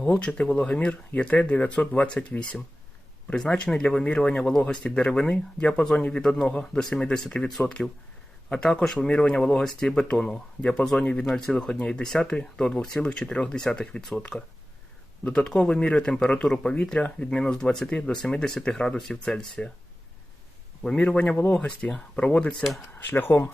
Голчатий вологомір ЄТ-928, призначений для вимірювання вологості деревини в діапазоні від 1 до 70%, а також вимірювання вологості бетону в діапазоні від 0,1 до 2,4%. Додатково вимірює температуру повітря від мінус 20 до 70 градусів Цельсія. Вимірювання вологості проводиться шляхом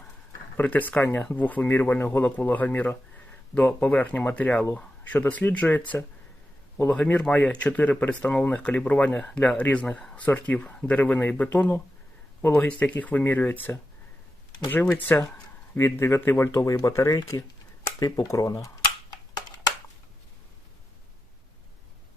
притискання двох вимірювальних голок вологоміра до поверхні матеріалу, що досліджується. Вологомір має 4 перестановлених калібрування для різних сортів деревини і бетону, вологість яких вимірюється. Живиться від 9-вольтової батарейки типу крона.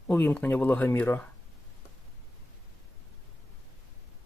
Увімкнення вологоміра.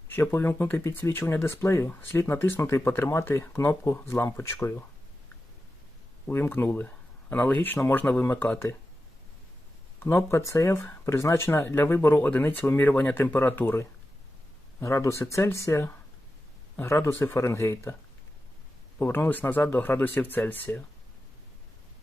Щоб увімкнути підсвічування дисплею, слід натиснути і потримати кнопку з лампочкою. Увімкнули. Аналогічно можна вимикати. Кнопка CF призначена для вибору одиниць вимірювання температури. Градуси Цельсія, градуси Фаренгейта. Повернулись назад до градусів Цельсія.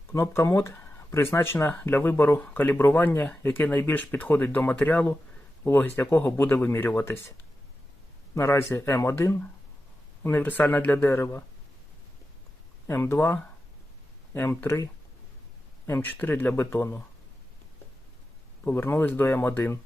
Кнопка мод призначена для вибору калібрування, яке найбільш підходить до матеріалу, вологість якого буде вимірюватись. Наразі М1 універсальна для дерева, М2, М3, М4 для бетону. Повернулись до М1.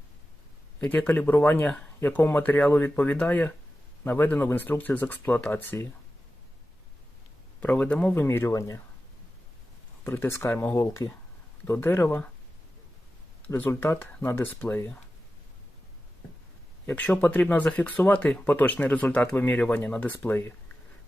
Яке калібрування якому матеріалу відповідає, наведено в інструкції з експлуатації. Проведемо вимірювання. Притискаємо голки до дерева. Результат на дисплеї. Якщо потрібно зафіксувати поточний результат вимірювання на дисплеї,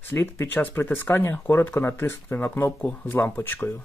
слід під час притискання коротко натиснути на кнопку з лампочкою.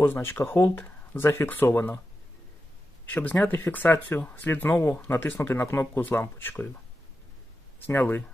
Позначка Hold зафіксовано. Щоб зняти фіксацію, слід знову натиснути на кнопку з лампочкою. Зняли.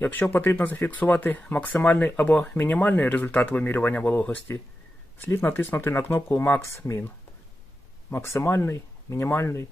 Якщо потрібно зафіксувати максимальний або мінімальний результат вимірювання вологості, слід натиснути на кнопку Max-Min. Максимальний, мінімальний.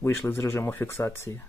Вийшли з режиму фіксації.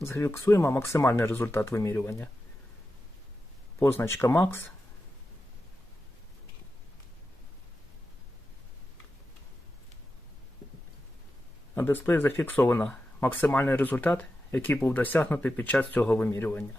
Зафіксуємо максимальний результат вимірювання. Позначка Max. На дисплеї зафіксовано максимальний результат, який був досягнутий під час цього вимірювання.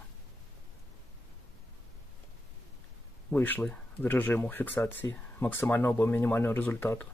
Вийшли з режиму фіксації максимального або мінімального результату.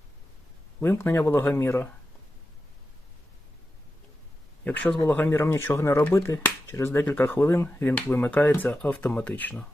Вимкнення вологоміра. Якщо з вологоміром нічого не робити, через декілька хвилин він вимикається автоматично.